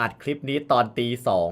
อัดคลิปนี้ตอนตีสอง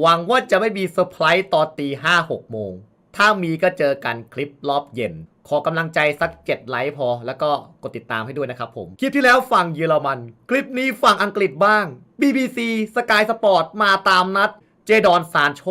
หวังว่าจะไม่มีเซอร์ไพรส์ตอนตีห้าหกโมง ถ้ามีก็เจอกันคลิปรอบเย็น ขอกำลังใจสัก7ไลค์พอ แล้วก็กดติดตามให้ด้วยนะครับผม คลิปที่แล้วฝั่งเยอรมัน คลิปนี้ฝั่งอังกฤษบ้าง BBC Sky Sport มาตามนัด เจดอนซานโช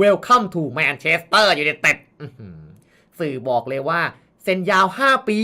Welcome to Manchester United อื้อหือสื่อบอกเลยว่า เซ็นยาว 5 ปี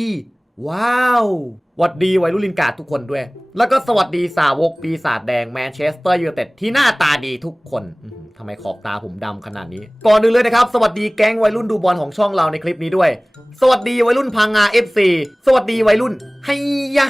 ว้าวหวัดดีวัยรุ่นลินการ์ดทุกคนด้วย แล้วก็สวัสดีสาวกปีศาจแดงแมนเชสเตอร์ยูไนเต็ดที่หน้าตาดีทุกคนทำไมขอบตาผมดำขนาดนี้ ก่อนอื่นเลยนะครับ สวัสดีแก๊งวัยรุ่นดูบอลของช่องเราในคลิปนี้ด้วย สวัสดีวัยรุ่นพังงา FC สวัสดีวัยรุ่นไฮยะ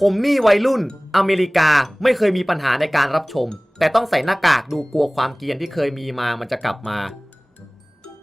ผมนี่วัยรุ่นอเมริกาไม่เคยมีปัญหาในการรับชม แต่ต้องใส่หน้ากากดูกลัวความเกรียนที่เคยมีมามันจะกลับมา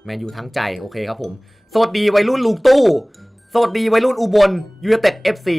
แมนยูทั้งใจโอเคครับผม สวัสดีวัยรุ่นลุงตู้ สวัสดีวัยรุ่นอุบลยูเนเต็ดเอฟซี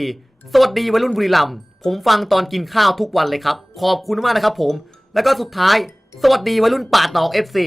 สวัสดีวัยรุ่นบุรีรัมย์ผมฟังตอนกินข้าวทุกวันเลยครับ ขอบคุณมากนะครับผม แล้วก็สุดท้าย สวัสดีวัยรุ่นปาดหนองเอฟซี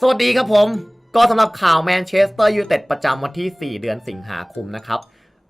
สวัสดีครับผม ก็สำหรับข่าวแมนเชสเตอร์ยูไนเต็ดประจำวันที่ 4 เดือนสิงหาคมนะครับ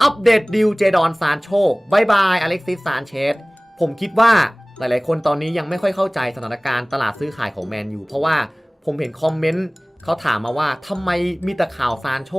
อัปเดตดิวเจดอนซานโชบายบายอเล็กซิสซานเชสผมคิดว่าหลายๆ คนตอนนี้ยังไม่ค่อยเข้าใจสถานการณ์ตลาดซื้อขายของแมนยูเพราะว่าผมเห็นคอมเมนต์เขาถามมาว่าทำไมมีแต่ข่าวซานโช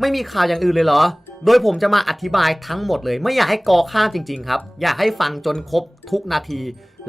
ไม่มีข่าวอย่างอื่นเลยเหรอ โดยผมจะมาอธิบายทั้งหมดเลย ไม่อยากให้กอข้ามจริง ๆ ครับ อยากให้ฟังจนครบทุกนาที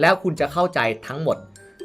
แล้วคุณจะเข้าใจทั้งหมด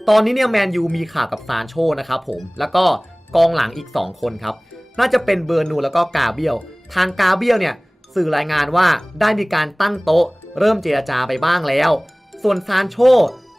ตอนนี้เนี่ยแมนยูมีข่าวกับซานโชนะครับผม แล้วก็กองหลังอีก 2 คนครับ น่าจะเป็นเบอร์นูแล้วก็กาเบียล ทางกาเบียลเนี่ยสื่อรายงานว่าได้มีการตั้งโต๊ะ เริ่มเจรจาไปบ้างแล้ว ส่วนซานโช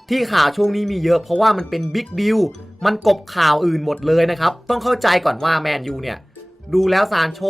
ที่ข่าวช่วงนี้มีเยอะเพราะว่ามันเป็นบิ๊กดิวมันกบข่าวอื่นหมดเลยนะครับ ต้องเข้าใจก่อนว่าแมนยูเนี่ย ดูแล้วซานโช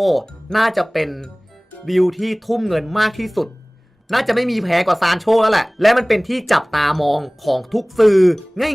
น่าจะเป็นดิวที่ทุ่มเงินมากที่สุด น่าจะไม่มีแพ้กว่าซานโชแล้วแหละ และมันเป็นที่จับตามองของทุกสื่อ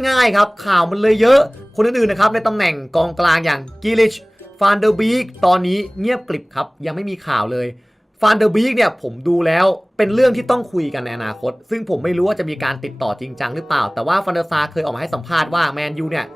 ง่ายๆครับ ข่าวมันเลยเยอะ คนอื่นๆนะครับในตำแหน่งกองกลางอย่างกิลิชฟานเดอร์บีกตอนนี้เงียบกริบครับ ยังไม่มีข่าวเลยฟานเดอร์บีกเนี่ยผมดูแล้วเป็นเรื่องที่ต้องคุยกันในอนาคต ซึ่งผมไม่รู้ว่าจะมีการติดต่อจริงจังหรือเปล่า แต่ว่าฟันเดอร์ซาเคยออกมาให้สัมภาษณ์ว่าแมนยูเนี่ย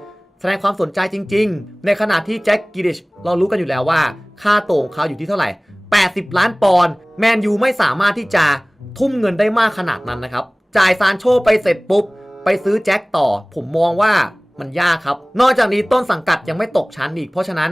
แสดงความสนใจจริง ๆ ในขณะที่แจ็คกิดิชเรารู้กันอยู่แล้วว่า ค่าตัวของเขาอยู่ที่เท่าไหร่ 80 ล้านปอนด์แมนยูไม่สามารถที่จะทุ่มเงินได้มากขนาดนั้นนะครับ จ่ายซานโชไปเสร็จปุ๊บ ไปซื้อแจ็คต่อ ผมมองว่ามันยากครับ นอกจากนี้ต้นสังกัดยังไม่ตกชั้นอีก เพราะฉะนั้น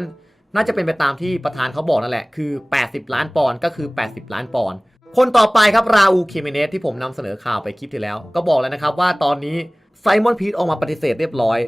น่าจะเป็นไปตามที่ประธานเขาบอกนั่นแหละ คือ 80 ล้านปอนด์ก็คือ 80 ล้านปอนด์คนต่อไปครับราอูคิเมเนสที่ผมนำเสนอข่าวไปคลิปที่แล้ว ก็บอกแล้วนะครับว่าตอนนี้ไซมอนพีทออกมาปฏิเสธเรียบร้อย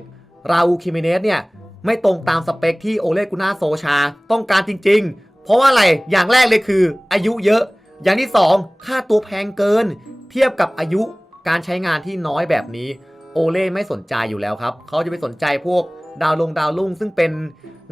ราอูคิเมเนสเนี่ยไม่ตรงตามสเปคที่โอเลกุน่าโซชาต้องการจริง ๆ เพราะว่าอะไรอย่างแรกเลยคือ อายุเยอะ อย่างที่ 2 ค่าตัวแพงเกิน เทียบกับอายุการใช้งานที่น้อยแบบนี้โอเล่ไม่สนใจอยู่แล้วครับ เขาจะไปสนใจพวกดาวลงดาวลุ่งซึ่งเป็น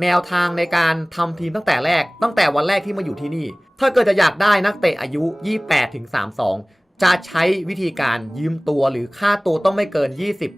แนวทางในการทำทีมตั้งแต่แรก ตั้งแต่วันแรกที่มาอยู่ที่นี่ ถ้าเกิดจะอยากได้นักเตะอายุ 28ถึง32 จะใช้วิธีการยืมตัวหรือค่าตัวต้องไม่เกิน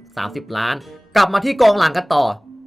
20-30 ล้าน กลับมาที่กองหลังกันต่อ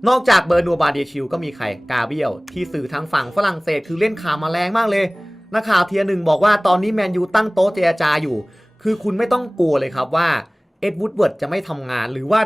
นอกจากเบอร์นัวบาเดียชิลก็มีใครกาเบียลที่สื่อทางฝั่งฝรั่งเศสคือเล่นข่าวมาแรงมากเลยนักข่าวเทียหนึ่งบอกว่าตอนนี้แมนยูตั้งโต๊ะเจรจาอยู่ คือคุณไม่ต้องกลัวเลยครับว่าเอ็ดวูดเวิร์ดจะไม่ทำงาน หรือว่า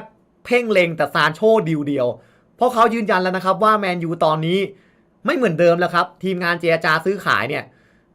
เพ่งเลงแต่ซานโชดิวเดียว เพราะเขายืนยันแล้วนะครับว่าแมนยูตอนนี้ไม่เหมือนเดิมแล้วครับ ทีมงานเจรจาซื้อขายเนี่ย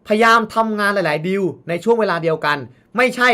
พยายามทำงานหลาย ๆ ดีลในช่วงเวลาเดียวกัน ไม่ใช่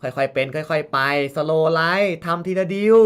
ค่อยๆเป็น ค่อย ๆ ไปสโลไลท์ทำทีละดีล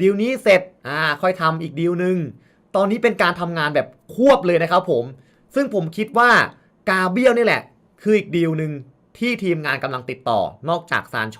ดีลนี้เสร็จอ่าค่อยทำอีกดีลหนึ่งตอนนี้เป็นการทำงานแบบควบเลยนะครับผม ซึ่งผมคิดว่ากาเบียลนี่แหละ คืออีกดีลหนึ่งที่ทีมงานกำลังติดต่อนอกจากซานโช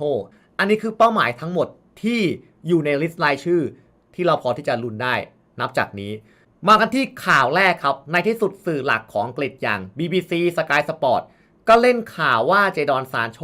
อันนี้คือเป้าหมายทั้งหมดที่อยู่ในลิสต์รายชื่อ ที่เราพอที่จะลุ้นได้นับจากนี้ มากันที่ข่าวแรกครับ ในที่สุดสื่อหลักของอังกฤษอย่าง BBC Sky Sport ก็เล่นข่าวว่าเจดอนซานโช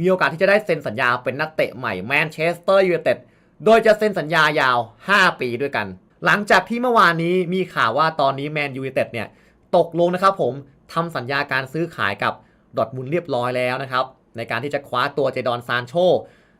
มีโอกาสที่จะได้เซ็นสัญญาเป็นนักเตะใหม่แมนเชสเตอร์ยูไนเต็ด โดยจะเซ็นสัญญายาว 5 ปีด้วยกัน หลังจากที่เมื่อวานนี้มีข่าวว่าตอนนี้แมนยูไนเต็ดเนี่ยตกลงนะครับผมทำสัญญาการซื้อขายกับดอทมุนเรียบร้อยแล้วนะครับในการที่จะคว้าตัวเจดอนซานโช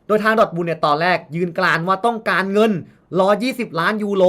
โดยทางดอทมุนเนี่ยตอนแรกยืนกรานว่าต้องการเงิน 120 ล้านยูโร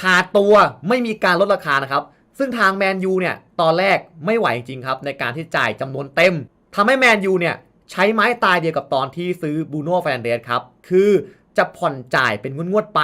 ขาดตัวไม่มีการลดราคานะครับ ซึ่งทางแมนยูเนี่ยตอนแรกไม่ไหวจริงครับในการที่จ่ายจำนวนเต็มทำให้แมนยูเนี่ยใช้ไม้ตายเดียวกับตอนที่ซื้อบูโน่แฟนเดสครับ คือ จะผ่อนจ่ายเป็นงวดๆไป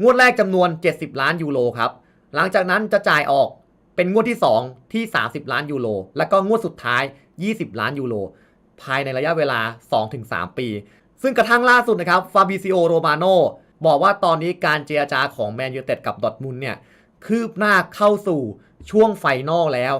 งวดแรกจำนวน 70 ล้านยูโรครับ หลังจากนั้นจะจ่ายออกเป็นงวดที่ 2 ที่ 30 ล้านยูโร แล้วก็งวดสุดท้าย 20 ล้านยูโร ภายในระยะเวลา 2-3 ปี ซึ่งกระทั่งล่าสุดนะครับ ฟาบิซิโอ โรมาโนบอกว่าตอนนี้การเจรจาของแมนยูเต็ดกับดอทมุนเนี่ย คืบหน้าเข้าสู่ช่วงไฟนอลแล้ว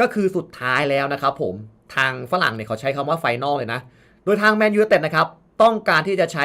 ก็คือสุดท้ายแล้วนะครับผม ทางฝรั่งเนี่ยเขาใช้คำว่าไฟนอลเลยนะ โดยทางแมนยูเต็ดนะครับ ต้องการที่จะใช้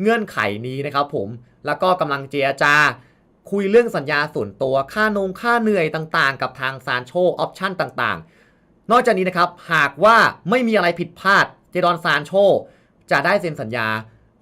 เงื่อนไขนี้นะครับผมแล้วก็กำลังเจรจาคุยเรื่องสัญญาส่วนตัวค่านงค่าเหนื่อยต่างๆ กับทางซานโชออปชั่นต่างๆ นอกจากนี้นะครับหากว่าไม่มีอะไรผิดพลาดเจดอนซานโชจะได้เซ็นสัญญา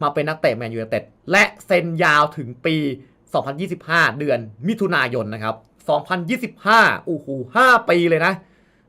มาเป็นนักเตะแมนยูเต็ดและเซ็นยาวถึงปี 2025 เดือนมิถุนายนนะครับ 2025โอ้โห5ปีเลยนะ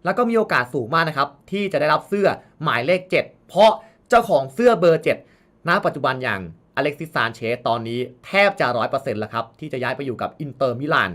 แล้วก็มีโอกาสสูงมากนะครับ ที่จะได้รับเสื้อหมายเลข 7 เพราะเจ้าของเสื้อเบอร์ 7 ณ ปัจจุบันอย่าง อเล็กซิสซานเชสตอนนี้แทบจะ100%แล้วครับ ที่จะย้ายไปอยู่กับอินเตอร์มิลาน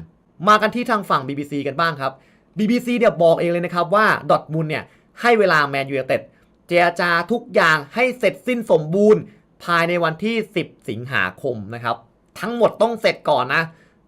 มากันที่ทางฝั่ง BBC กันบ้างครับ BBC เนี่ยบอกเองเลยนะครับว่าดอทมุนเนี่ยให้เวลาแมนยูเต็ดเจรจาทุกอย่างให้เสร็จสิ้นสมบูรณ์ ภายในวันที่ 10 สิงหาคมนะครับ ทั้งหมดต้องเสร็จก่อนนะ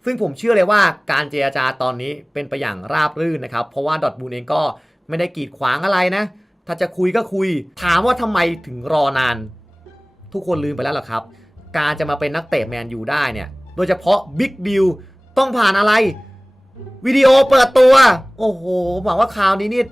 ซึ่งผมเชื่อเลยว่าการเจรจาตอนนี้เป็นไปอย่างราบรื่นนะครับ เพราะว่าดอทมูลเองก็ไม่ได้กีดขวางอะไรนะ ถ้าจะคุยก็คุย ถามว่าทำไมถึงรอนาน ทุกคนลืมไปแล้วหรอครับ การจะมาเป็นนักเตะแมนยูได้เนี่ย โดยเฉพาะบิ๊กดิวต้องผ่านอะไร วิดีโอเปิดตัว โอ้โหหวังว่าคราวนี้นี่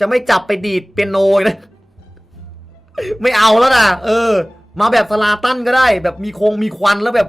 จะไม่จับไปดีดเปียโนนะ ไม่เอาแล้วนะเออ มาแบบสลาตันก็ได้ แบบมีโคงมีควันแล้วแบบ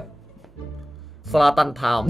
สลาตันไทม์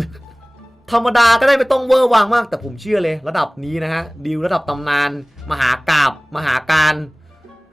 ธรรมดาก็ได้ไม่ต้องเวอร์วางมาก แต่ผมเชื่อเลย ระดับนี้นะฮะดีลระดับตำนาน มหากราบมหาการ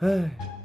เฮ้ย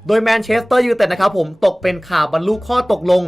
โดยแมนเชสเตอร์ยูไนเต็ดนะครับผมตกเป็นข่าวบรรลุข้อตกลง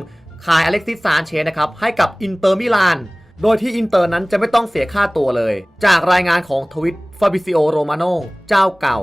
ขายอเล็กซิสซานเชสนะครับให้กับอินเตอร์มิลาน โดยที่อินเตอร์นั้นจะไม่ต้องเสียค่าตัวเลย จากรายงานของทวิตฟาบิซิโอโรมาโนเจ้าเก่า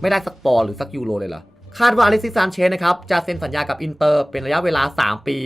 ไม่ได้สักปอร์หรือสักยูโรเลยเหรอคาดว่าอเล็กซิสซานเชสนะครับจะเซ็นสัญญากับอินเตอร์เป็นระยะเวลา 3 ปี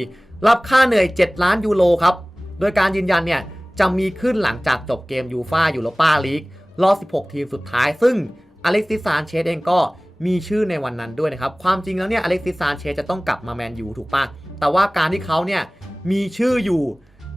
รับค่าเหนื่อย 7 ล้านยูโรครับโดยการยืนยันเนี่ยจะมีขึ้นหลังจากจบเกมยูฟ่ายูโรปาลีกรอบ 16 ทีมสุดท้าย ซึ่งอเล็กซิสซานเชสเองก็ มีชื่อในวันนั้นด้วยนะครับ ความจริงแล้วเนี่ยอเล็กซิสซานเชสจะต้องกลับมาแมนยูถูกปะแต่ว่าการที่เขาเนี่ยมีชื่ออยู่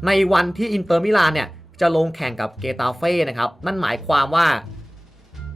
ในวันที่อินเตอร์มิลานเนี่ยจะลงแข่งกับเกตาเฟ่นะครับนั่นหมายความว่า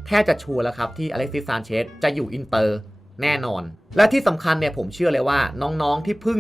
แทบจะชัวร์แล้วครับที่อเล็กซิสซานเชสจะอยู่อินเตอร์แน่นอน และที่สำคัญเนี่ยผมเชื่อเลยว่าน้องๆที่เพิ่ง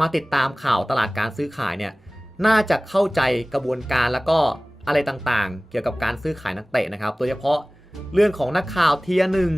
มาติดตามข่าวตลาดการซื้อขายเนี่ยน่าจะเข้าใจกระบวนการแล้วก็อะไรต่างๆ เกี่ยวกับการซื้อขายนักเตะนะครับ โดยเฉพาะเรื่องของนักข่าวเทียหนึ่ง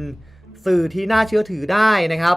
สื่อที่น่าเชื่อถือได้นะครับ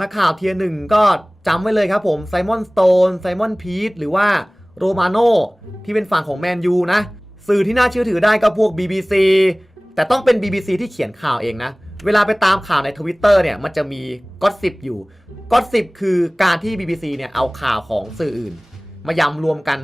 นักข่าวเทียร์หนึ่งก็จำไว้เลยครับผมไซมอนสโตนไซมอนพีทหรือว่าโรมาโนที่เป็นฝั่งของแมนยูนะ สื่อที่น่าเชื่อถือได้ก็พวก BBC แต่ต้องเป็น BBC ที่เขียนข่าวเองนะ เวลาไปตามข่าวใน Twitter เนี่ยมันจะมีก็สิบอยู่ก็สิบคือการที่ BBC เนี่ยเอาข่าวของสื่ออื่น มายำรวมกัน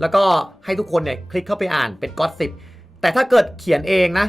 แล้วก็ให้ทุกคนเนี่ยคลิกเข้าไปอ่านเป็นก็สิบแต่ถ้าเกิดเขียนเองนะ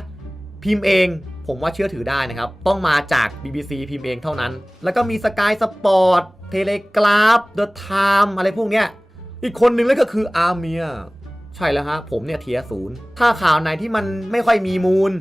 พิมพ์เอง ผมว่าเชื่อถือได้นะครับ ต้องมาจาก BBC พิมพ์เองเท่านั้น แล้วก็มี Sky Sport Telegraph The Time อะไรพวกเนี้ย อีกคนนึงเลยก็คืออาร์เมีย ใช่แล้วฮะ ผมเนี่ยเทียศูนย์ ถ้าข่าวไหนที่มันไม่ค่อยมีมูล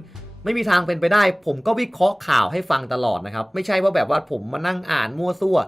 ไม่มีทางเป็นไปได้ ผมก็วิเคราะห์ข่าวให้ฟังตลอดนะครับ ไม่ใช่ว่าแบบว่าผมมานั่งอ่านมั่วซั่ว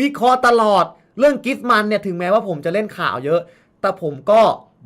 วิเคราะห์ตลอด เรื่องกิฟมันเนี่ยถึงแม้ว่าผมจะเล่นข่าวเยอะ แต่ผมก็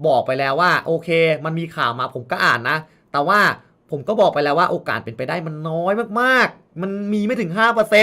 บอกไปแล้วว่า โอเค มันมีข่าวมาผมก็อ่านนะ แต่ว่า ผมก็บอกไปแล้วว่าโอกาสเป็นไปได้มันน้อยมากๆ มันมีไม่ถึง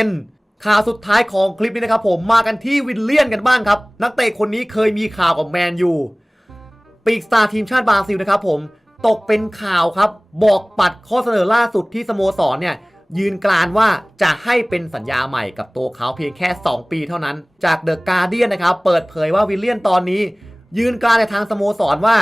5%ข่าวสุดท้ายของคลิปนี้นะครับผมมากันที่วิลเลียนกันบ้างครับ นักเตะคนนี้เคยมีข่าวกับแมนยูปีกสตาร์ทีมชาติบราซิลนะครับผมตกเป็นข่าวครับ บอกปัดข้อเสนอล่าสุดที่สโมสรเนี่ยยืนกรานว่าจะให้เป็นสัญญาใหม่กับตัวเขาเพียงแค่ 2 ปีเท่านั้น จากเดอะการเดียนนะครับ เปิดเผยว่าวิลเลียนตอนนี้ ยืนกรานในทางสโมสรว่า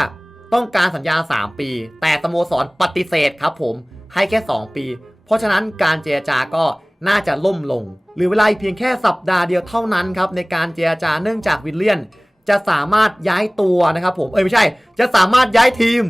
ต้องการสัญญา 3 ปี แต่สโมสรปฏิเสธครับผมให้แค่ 2 ปี เพราะฉะนั้นการเจรจาก็น่าจะล่มลง หรือเวลาเพียงแค่สัปดาห์เดียวเท่านั้นครับในการเจรจาเนื่องจากวิลเลียน จะสามารถย้ายตัวนะครับผมเอ้ยไม่ใช่ จะสามารถย้ายทีม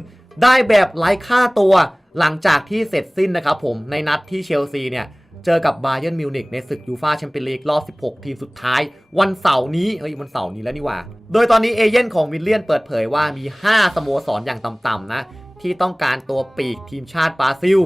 ได้แบบไร้ค่าตัว หลังจากที่เสร็จสิ้นนะครับผมในนัดที่เชลซีเนี่ย เจอกับบาเยิร์นมิวนิกในศึกยูฟาแชมเปี้ยนลีกรอบ 16 ทีมสุดท้าย วันเสาร์นี้ เฮ้ย วันเสาร์นี้แล้วนี่ว่า โดยตอนนี้เอเย่นของวิลเลียนเปิดเผยว่ามี 5 สโมสรอย่างต่ำๆนะ ที่ต้องการตัวปีกทีมชาติบราซิล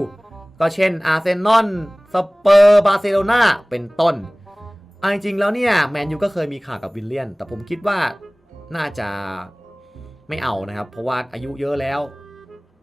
ก็เช่นอาร์เซนอลสเปอร์บาร์เซโลนาเป็นต้นเอาจริงๆแล้วเนี่ยแมนยูก็เคยมีข่าวกับวิลเลียน แต่ผมคิดว่าน่าจะไม่เอานะครับ เพราะว่าอายุเยอะแล้ว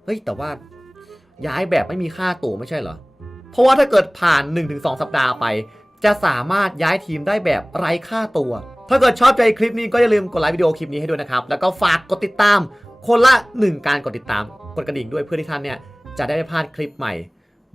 เฮ้ยแต่ว่าย้ายแบบไม่มีค่าตั๋วไม่ใช่เหรอ เพราะว่าถ้าเกิดผ่าน 1-2 สัปดาห์ไป จะสามารถย้ายทีมได้แบบไร้ค่าตัว ถ้าเกิดชอบใจคลิปนี้ก็อย่าลืมกดไลค์วิดีโอคลิปนี้ให้ด้วยนะครับ แล้วก็ฝากกดติดตาม คนละ 1 การกดติดตาม กดกระดิ่งด้วยเพื่อที่ท่านเนี่ยจะได้ไม่พลาดคลิปใหม่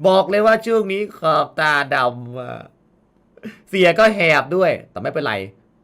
บอกเลยว่าช่วงนี้ขอบตาดำเสียก็แหบด้วย แต่ไม่เป็นไร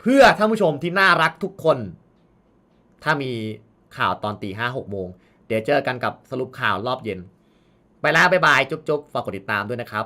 เพื่อท่านผู้ชมที่น่ารักทุกคน ถ้ามีข่าวตอนตีห้าหกโมง เดี๋ยวเจอกันกับสรุปข่าวรอบเย็น ไปแล้วบ๊ายบายจุ๊บๆฝากกดติดตามด้วยนะครับ